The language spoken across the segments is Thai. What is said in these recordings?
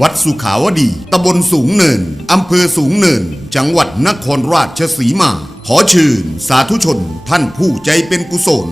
วัดสุขาวดี ตำบลสูงเนิน อำเภอสูงเนิน จังหวัดนครราชสีมา ขอเชิญสาธุชนท่านผู้ใจเป็นกุศล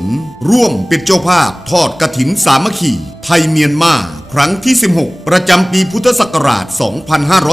ร่วมเป็นเจ้าภาพทอดกระถินสามัคคี ไทยเมียนมาครั้งที่ 16 ประจำปีพุทธศักราช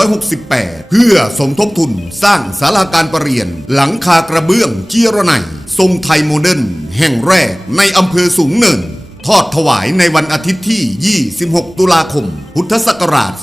2568 เพื่อสมทบทุนสร้างศาลาการประเรียน หลังคากระเบื้องเจียรไนยทรงไทยโมเดิร์นแห่งแรกในอำเภอสูงเนิน ทอดถวายในวันอาทิตย์ที่ 26 ตุลาคม พุทธศักราช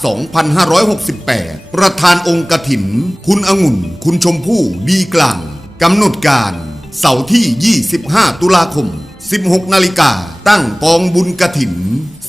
2568 ประธานองค์กถิน คุณองุ่น คุณชมพู่ดีกลางกำหนดการ เสาร์ที่ 25 ตุลาคม 16 นาฬิกาตั้งกองบุญกถิน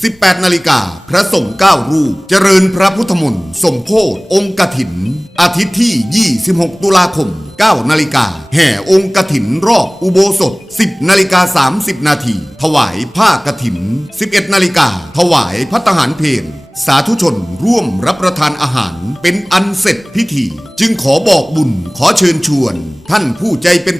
18 นาฬิกาพระสงฆ์9รูป เจริญพระพุทธมนต์สมโพธองค์กถิน อาทิตย์ที่ 26 ตุลาคม 9 นาฬิกาแห่องค์กถินรอบอุโบสถ 10 นาฬิกา 30 นาทีถวายผ้ากถิน 11 นาฬิกาถวายพัตหารเพล สาธุชนร่วมรับประทานอาหารเป็นอันเสร็จพิธี จึงขอบอกบุญขอเชิญชวน ท่านผู้ใจเป็น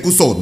กุศล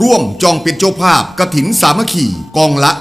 ร่วมจองเป็นเจ้าภาพกระถินสามัคคีกองละ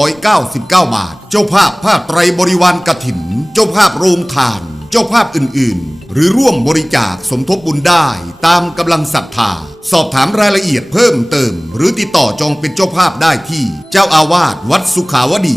499 บาท เจ้าภาพผ้าไตรบริวารกระถิน เจ้าภาพโรงทาน เจ้าภาพอื่นๆ หรือร่วมบริจาคสมทบบุญได้ตามกำลังศรัทธาสอบถามรายละเอียดเพิ่มเติม หรือติดต่อจองเป็นเจ้าภาพได้ที่ เจ้าอาวาสวัดสุขาวดี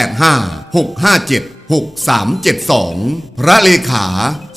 085 657 6372 พระเลขา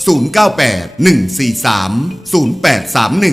098 143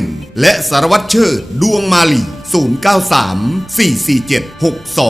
0831 และสารวัตรเชิดดวงมาลี 093 447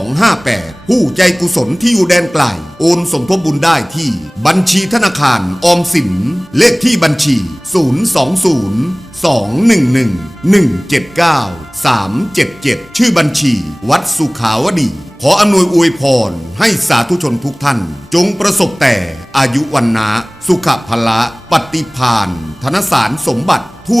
6258 ผู้ใจกุศลที่อยู่แดนไกล โอนสมทบบุญได้ที่ บัญชีธนาคารออมสิน เลขที่บัญชี 020 211 179 377 ชื่อบัญชี วัดสุขาวดี ขออำนวยอวยพรให้สาธุชนทุกท่าน จงประสบแต่อายุวันนะสุขภละ ปฏิพานธนสารสมบัติท่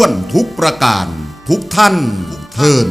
วนทุกประการ ทุกท่านเทิน